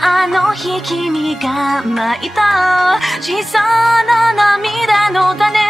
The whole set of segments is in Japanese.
あの日君が巻いた小さな涙の種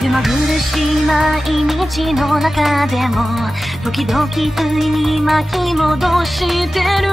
目まぐるしい毎日の中でも時々不意に巻き戻してる。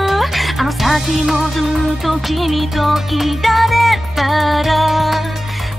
あの先もずっと君といられたら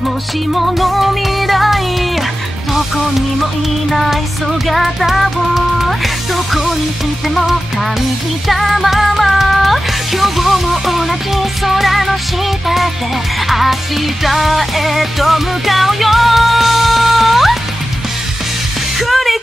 もしもの未来どこにもいない姿をどこにいても感じたまま今日も同じ空の下で明日へと向かうよ。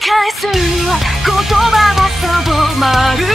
返す言葉はそうまる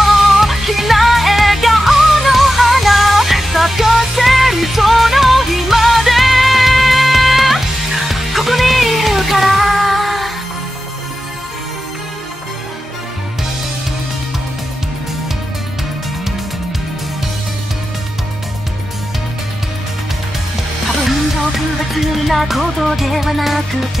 特別なことではなくて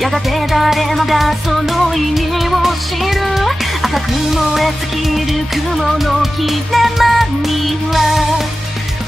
やがて誰もがその意味を知る。赤く燃え尽きる雲の切れ間には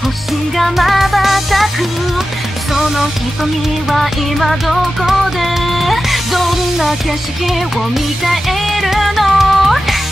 星が瞬く。その瞳は今どこでどんな景色を見ているの？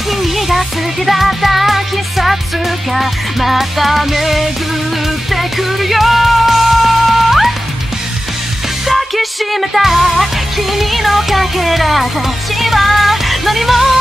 君が好きだった季節がまた巡ってくるよ。けら私は何も